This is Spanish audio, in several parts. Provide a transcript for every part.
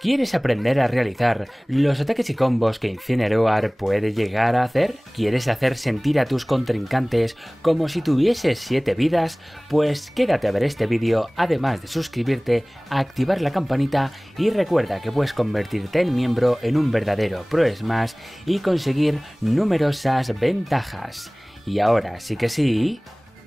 ¿Quieres aprender a realizar los ataques y combos que Incineroar puede llegar a hacer? ¿Quieres hacer sentir a tus contrincantes como si tuvieses 7 vidas? Pues quédate a ver este vídeo, además de suscribirte, activar la campanita y recuerda que puedes convertirte en miembro en un verdadero Pro Smash y conseguir numerosas ventajas. Y ahora sí que sí,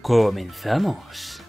comenzamos.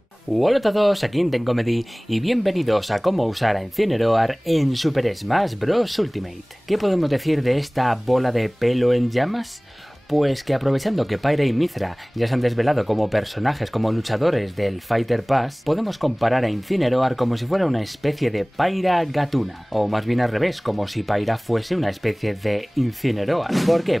Hola a todos, aquí en Comedy y bienvenidos a cómo usar a Incineroar en Super Smash Bros. Ultimate. ¿Qué podemos decir de esta bola de pelo en llamas? Pues que aprovechando que Pyre y Mithra ya se han desvelado como personajes, como luchadores del Fighter Pass, podemos comparar a Incineroar como si fuera una especie de Pyra Gatuna, o más bien al revés, como si Pyra fuese una especie de Incineroar. ¿Por qué?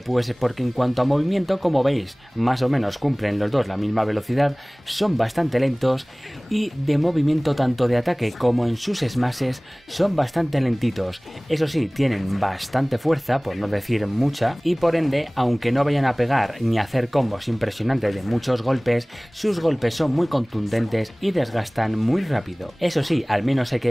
Pues porque en cuanto a movimiento, como veis, más o menos cumplen los dos la misma velocidad, son bastante lentos y de movimiento tanto de ataque como en sus smashes son bastante lentitos. Eso sí, tienen bastante fuerza, por no decir mucha, y por ende, aunque no vayan a pegar ni hacer combos impresionantes de muchos golpes, sus golpes son muy contundentes y desgastan muy rápido. Eso sí, al menos hay que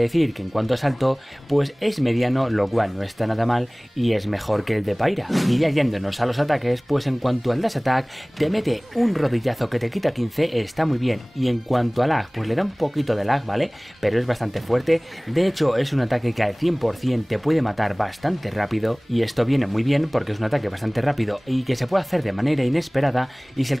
decir que en cuanto a salto, pues es mediano, lo cual no está nada mal y es mejor que el de Pyra. Y ya yéndonos a los ataques, pues en cuanto al dash attack, te mete un rodillazo que te quita 15, está muy bien. Y en cuanto a lag, pues le da un poquito de lag, ¿vale? Pero es bastante fuerte. De hecho, es un ataque que al 100% te puede matar bastante rápido. Y esto viene muy bien porque es un ataque bastante rápido y que se puede hacer de manera inesperada y si el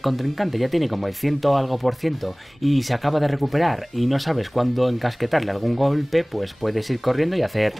contrincante ya tiene como el ciento algo por ciento y se acaba de recuperar y no sabes cuándo encasquetarle algún golpe, pues puedes ir corriendo y hacer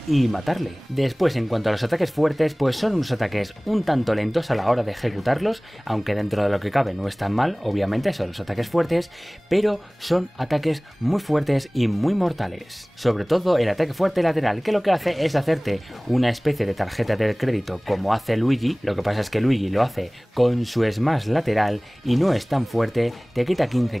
y matarle. Después, en cuanto a los ataques fuertes, pues son unos ataques un tanto lentos a la hora de ejecutarlos, aunque dentro de lo que cabe no están mal, obviamente son los ataques fuertes, pero son ataques muy fuertes y muy mortales. Sobre todo el ataque fuerte lateral, que lo que hace es hacerte una especie de tarjeta de crédito como hace Luigi, lo que pasa es que Luigi lo hace con su smash lateral y no es tan fuerte, te quita 15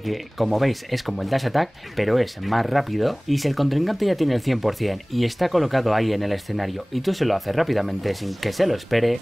que como veis es como el dash attack, pero es más rápido, y si el contrincante ya tiene el 100% y está colocado ahí en el escenario y tú se lo haces rápidamente sin que se lo espere,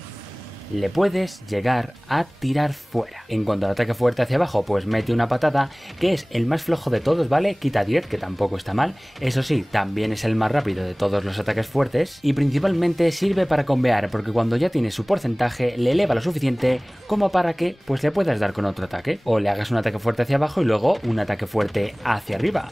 le puedes llegar a tirar fuera. En cuanto al ataque fuerte hacia abajo, pues mete una patada, que es el más flojo de todos, ¿vale? Quita 10, que tampoco está mal. Eso sí, también es el más rápido de todos los ataques fuertes. Y principalmente sirve para convear, porque cuando ya tiene su porcentaje, le eleva lo suficiente como para que pues le puedas dar con otro ataque. O le hagas un ataque fuerte hacia abajo y luego un ataque fuerte hacia arriba.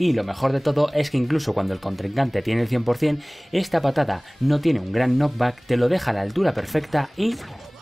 Y lo mejor de todo es que incluso cuando el contrincante tiene el 100%, esta patada no tiene un gran knockback, te lo deja a la altura perfecta y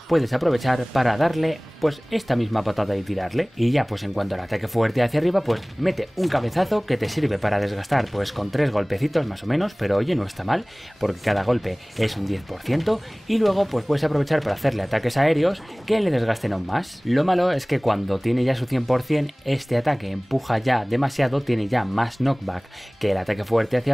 puedes aprovechar para darle pues esta misma patada y tirarle. Y ya pues en cuanto al ataque fuerte hacia arriba, pues mete un cabezazo que te sirve para desgastar pues con tres golpecitos más o menos, pero oye, no está mal, porque cada golpe es un 10%, y luego pues puedes aprovechar para hacerle ataques aéreos que le desgasten aún más. Lo malo es que cuando tiene ya su 100%, este ataque empuja ya demasiado, tiene ya más knockback que el ataque fuerte hacia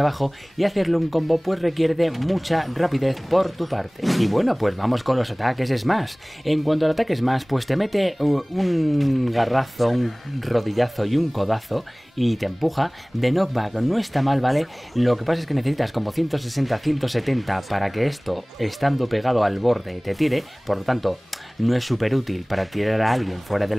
abajo, y hacerle un combo pues requiere de mucha rapidez por tu parte. Y bueno, pues vamos con los ataques Smash. En cuanto al ataque Smash, pues te mete un garrazo, un rodillazo y un codazo y te empuja. De knockback no está mal, ¿vale? Lo que pasa es que necesitas como 160-170 para que esto, estando pegado al borde, te tire. Por lo tanto, no es súper útil para tirar a alguien fuera del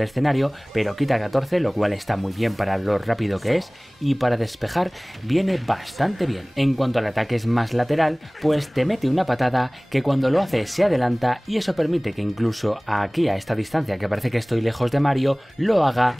escenario, pero quita 14, lo cual está muy bien para lo rápido que es, y para despejar viene bastante bien. En cuanto al ataque es más lateral, pues te mete una patada que cuando lo hace se adelanta y eso permite que incluso aquí a esta distancia que parece que estoy lejos de Mario, lo haga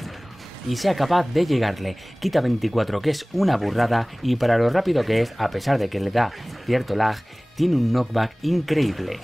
y sea capaz de llegarle. Quita 24 que es una burrada y para lo rápido que es, a pesar de que le da cierto lag, tiene un knockback increíble.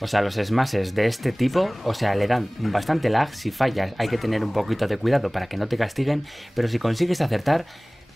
O sea, los smashes de este tipo, o sea, le dan bastante lag. Si fallas hay que tener un poquito de cuidado para que no te castiguen, pero si consigues acertar,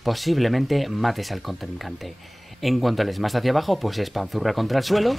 posiblemente mates al contrincante. En cuanto al smash hacia abajo, pues es panzurra contra el suelo,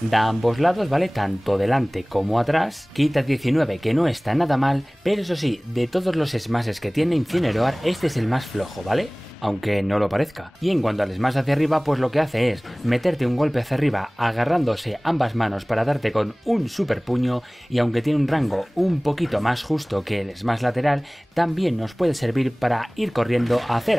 da ambos lados, ¿vale? Tanto delante como atrás. Quita 19, que no está nada mal, pero eso sí, de todos los smashes que tiene Incineroar, este es el más flojo, ¿vale? Aunque no lo parezca. Y en cuanto al smash hacia arriba, pues lo que hace es meterte un golpe hacia arriba agarrándose ambas manos para darte con un super puño y aunque tiene un rango un poquito más justo que el smash lateral, también nos puede servir para ir corriendo hacer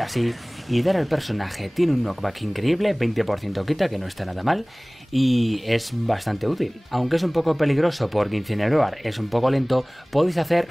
así y dar al personaje. Tiene un knockback increíble, 20% quita, que no está nada mal, y es bastante útil. Aunque es un poco peligroso porque Incineroar es un poco lento, podéis hacer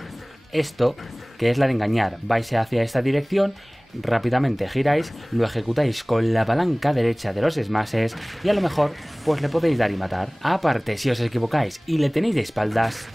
esto, que es la de engañar. Vais hacia esta dirección rápidamente giráis, lo ejecutáis con la palanca derecha de los smashes y a lo mejor pues le podéis dar y matar. Aparte, si os equivocáis y le tenéis de espaldas,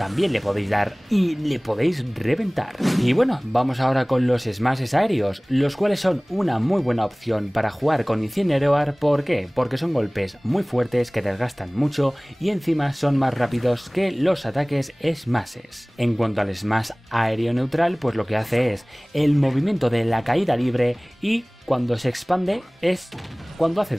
también le podéis dar y le podéis reventar. Y bueno, vamos ahora con los smashes aéreos, los cuales son una muy buena opción para jugar con Incineroar. ¿Por qué? Porque son golpes muy fuertes que desgastan mucho y encima son más rápidos que los ataques smashes. En cuanto al smash aéreo neutral, pues lo que hace es el movimiento de la caída libre y cuando se expande es cuando hace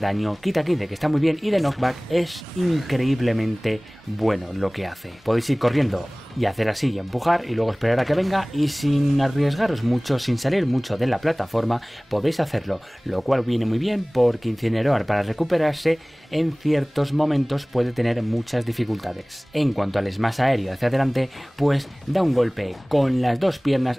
daño, quita 15 que está muy bien y de knockback es increíblemente bueno lo que hace. Podéis ir corriendo y hacer así y empujar y luego esperar a que venga y sin arriesgaros mucho, sin salir mucho de la plataforma, podéis hacerlo, lo cual viene muy bien porque Incineroar para recuperarse en ciertos momentos puede tener muchas dificultades. En cuanto al smash aéreo hacia adelante, pues da un golpe con las dos piernas,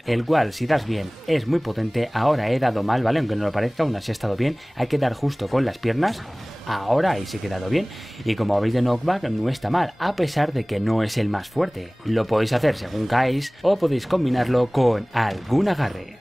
el cual si das bien es muy potente, ahora he dado mal, ¿vale? Aunque no lo parezca, aún así ha estado bien, hay que dar justo con las piernas, ahora ahí sí que he dado bien, y como veis de knockback no está mal, a pesar de que no es el más fuerte. Lo podéis hacer según caéis o podéis combinarlo con algún agarre.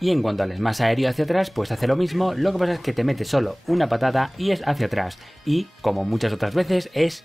Y en cuanto al smash aéreo hacia atrás, pues hace lo mismo, lo que pasa es que te mete solo una patada y es hacia atrás. Y, como muchas otras veces, es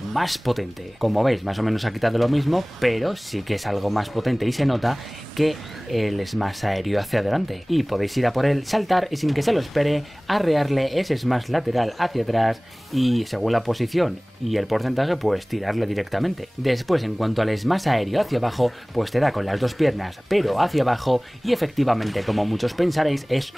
más potente. Como veis, más o menos ha quitado lo mismo, pero sí que es algo más potente y se nota que él es más aéreo hacia adelante. Y podéis ir a por él, saltar y sin que se lo espere, arrearle ese smash lateral hacia atrás y según la posición y el porcentaje, pues tirarle directamente. Después, en cuanto al smash aéreo hacia abajo, pues te da con las dos piernas, pero hacia abajo y efectivamente, como muchos pensaréis, es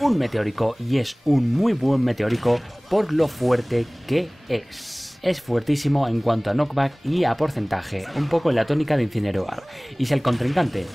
un meteórico y es un muy buen meteórico por lo fuerte que es es fuertísimo en cuanto a knockback y a porcentaje, un poco en la tónica de Incineroar. Y si el contrincante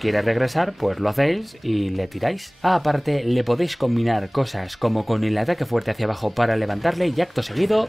quiere regresar, pues lo hacéis y le tiráis. Aparte, le podéis combinar cosas como con el ataque fuerte hacia abajo para levantarle y acto seguido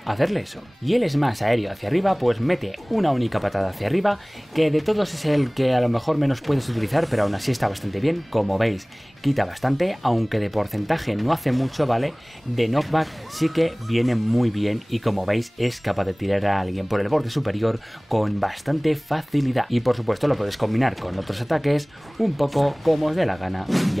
hacerle eso. Y él es más aéreo hacia arriba, pues mete una única patada hacia arriba, que de todos es el que a lo mejor menos puedes utilizar, pero aún así está bastante bien, como veis, quita bastante, aunque de porcentaje no hace mucho, ¿vale? De knockback sí que viene muy bien y como veis es capaz de tirar a alguien por el borde superior con bastante facilidad. Y por supuesto lo puedes combinar con otros ataques un poco como os dé la gana. Y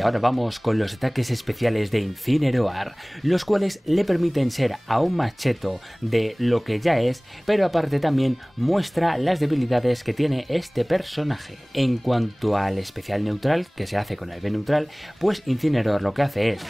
ahora vamos con los ataques especiales de Incineroar, los cuales le permiten ser aún más cheto de lo que ya es, pero aparte también muestra las debilidades que tiene este personaje. En cuanto al especial neutral, que se hace con el B neutral, pues Incineroar lo que hace es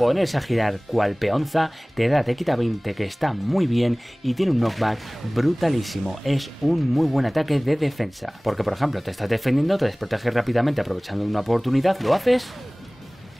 ponerse a girar cual peonza, te da te quita 20 que está muy bien y tiene un knockback brutalísimo, es un muy buen ataque de defensa, porque por ejemplo te estás defendiendo, te desproteges rápidamente aprovechando una oportunidad, lo haces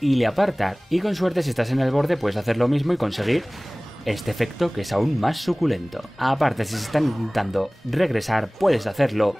y le apartas y con suerte si estás en el borde puedes hacer lo mismo y conseguir este efecto que es aún más suculento. Aparte, si se están intentando regresar, puedes hacerlo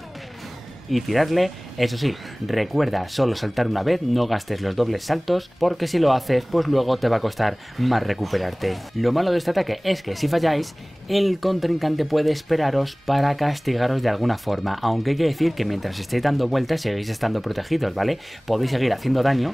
y tirarle. Eso sí, recuerda solo saltar una vez, no gastes los dobles saltos, porque si lo haces, pues luego te va a costar más recuperarte. Lo malo de este ataque es que si falláis, el contrincante puede esperaros para castigaros de alguna forma, aunque hay que decir que mientras estéis dando vueltas seguís estando protegidos, ¿vale? Podéis seguir haciendo daño,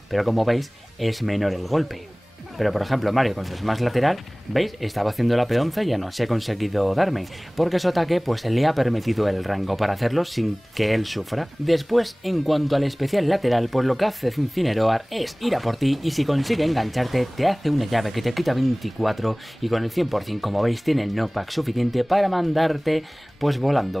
pero como veis, es menor el golpe. Pero por ejemplo Mario con su smash lateral, ¿veis? Estaba haciendo la peonza y ya no se ha conseguido darme, porque su ataque pues le ha permitido el rango para hacerlo sin que él sufra. Después, en cuanto al especial lateral, pues lo que hace Cincineroar es ir a por ti y si consigue engancharte te hace una llave que te quita 24 y con el 100% como veis tiene el knockback suficiente para mandarte pues volando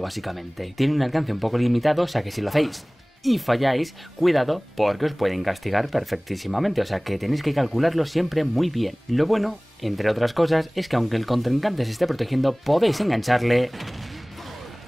básicamente. Tiene un alcance un poco limitado, o sea que si lo hacéis y falláis, cuidado porque os pueden castigar perfectísimamente, o sea que tenéis que calcularlo siempre muy bien. Lo bueno, entre otras cosas, es que aunque el contrincante se esté protegiendo, podéis engancharle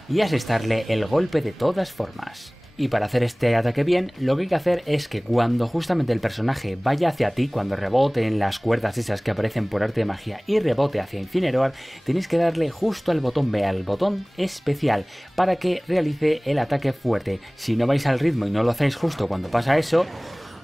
y asestarle el golpe de todas formas. Y para hacer este ataque bien, lo que hay que hacer es que cuando justamente el personaje vaya hacia ti, cuando rebote en las cuerdas esas que aparecen por arte de magia y rebote hacia Incineroar, tenéis que darle justo al botón B, al botón especial, para que realice el ataque fuerte. Si no vais al ritmo y no lo hacéis justo cuando pasa eso,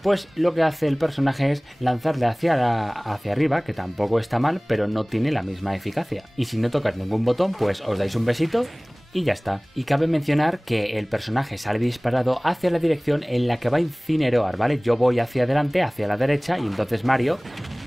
pues lo que hace el personaje es lanzarle hacia, hacia arriba, que tampoco está mal, pero no tiene la misma eficacia. Y si no tocas ningún botón, pues os dais un besito y ya está. Y cabe mencionar que el personaje sale disparado hacia la dirección en la que va Incineroar, ¿vale? Yo voy hacia adelante, hacia la derecha, y entonces Mario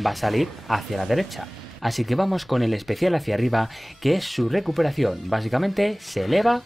va a salir hacia la derecha. Así que vamos con el especial hacia arriba, que es su recuperación. Básicamente se eleva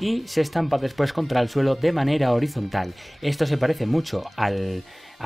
y se estampa después contra el suelo de manera horizontal. Esto se parece mucho a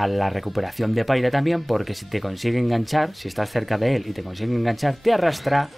la recuperación de Pyra también, porque si te consigue enganchar, si estás cerca de él y te consigue enganchar, te arrastra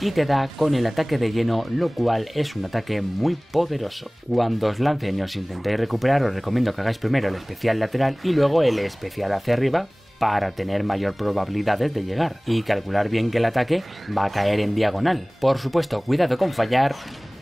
y te da con el ataque de lleno, lo cual es un ataque muy poderoso. Cuando os lancen y os intentéis recuperar, os recomiendo que hagáis primero el especial lateral y luego el especial hacia arriba para tener mayor probabilidades de llegar y calcular bien que el ataque va a caer en diagonal. Por supuesto, cuidado con fallar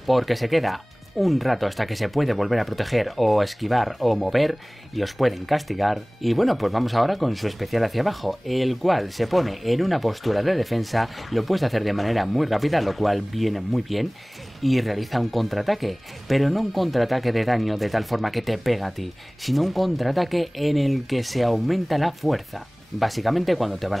porque se queda un rato hasta que se puede volver a proteger o esquivar o mover y os pueden castigar. Y bueno, pues vamos ahora con su especial hacia abajo, el cual se pone en una postura de defensa, lo puedes hacer de manera muy rápida, lo cual viene muy bien, y realiza un contraataque, pero no un contraataque de daño de tal forma que te pega a ti, sino un contraataque en el que se aumenta la fuerza. Básicamente cuando te van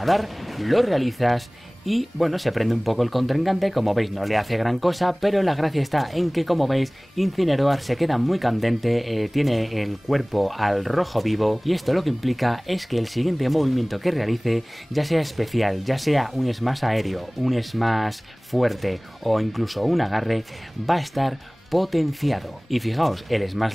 a dar, lo realizas y bueno, se prende un poco el contrincante, como veis no le hace gran cosa, pero la gracia está en que como veis Incineroar se queda muy candente, eh, tiene el cuerpo al rojo vivo y esto lo que implica es que el siguiente movimiento que realice, ya sea especial, ya sea un smash aéreo, un smash fuerte o incluso un agarre, va a estar potenciado. Y fijaos, el smash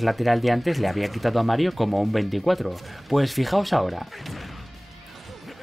lateral de antes le había quitado a Mario como un 24. Pues fijaos ahora,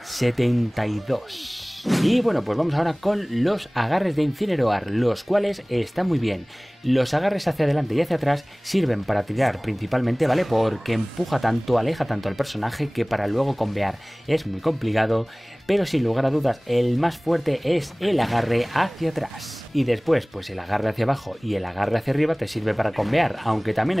72. Y bueno, pues vamos ahora con los agarres de Incineroar, los cuales están muy bien. Los agarres hacia adelante y hacia atrás sirven para tirar principalmente, ¿vale? Porque empuja tanto, aleja tanto al personaje que para luego convear es muy complicado, pero sin lugar a dudas el más fuerte es el agarre hacia atrás. Y después, pues el agarre hacia abajo y el agarre hacia arriba te sirve para convear, aunque también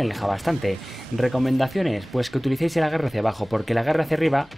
aleja bastante. Recomendaciones, pues que utilicéis el agarre hacia abajo, porque el agarre hacia arriba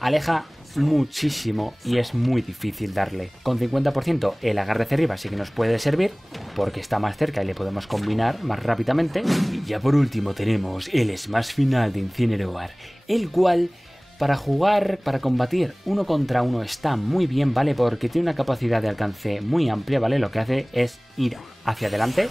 aleja muchísimo y es muy difícil darle. Con 50% el agarre hacia arriba sí que nos puede servir porque está más cerca y le podemos combinar más rápidamente. Y ya por último tenemos el smash final de Incineroar, el cual para jugar, para combatir uno contra uno está muy bien, ¿vale? Porque tiene una capacidad de alcance muy amplia, ¿vale? Lo que hace es ir hacia adelante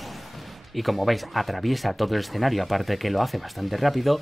y como veis atraviesa todo el escenario, aparte que lo hace bastante rápido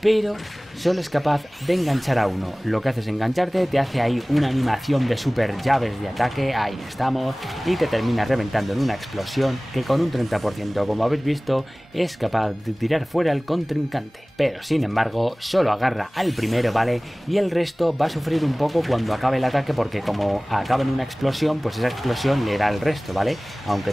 pero solo es capaz de enganchar a uno. Lo que hace es engancharte, te hace ahí una animación de super llaves de ataque, ahí estamos, y te termina reventando en una explosión que con un 30%, como habéis visto, es capaz de tirar fuera al contrincante. Pero sin embargo, solo agarra al primero, ¿vale? Y el resto va a sufrir un poco cuando acabe el ataque porque como acaba en una explosión, pues esa explosión le da el resto, ¿vale? Aunque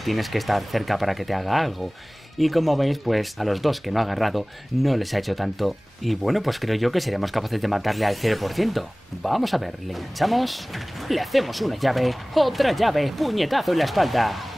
tienes que estar cerca para que te haga algo. Y como veis, pues a los dos que no ha agarrado no les ha hecho tanto. Y bueno, pues creo yo que seremos capaces de matarle al 0%. Vamos a ver, le echamos, le hacemos una llave, otra llave, puñetazo en la espalda.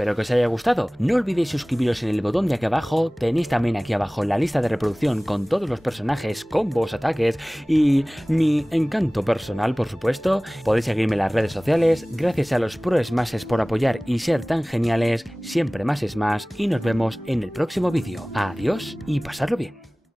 Espero que os haya gustado. No olvidéis suscribiros en el botón de aquí abajo. Tenéis también aquí abajo la lista de reproducción con todos los personajes, combos, ataques y mi encanto personal, por supuesto. Podéis seguirme en las redes sociales. Gracias a los Pro Smashes por apoyar y ser tan geniales. Siempre más Smash y nos vemos en el próximo vídeo. Adiós y pasarlo bien.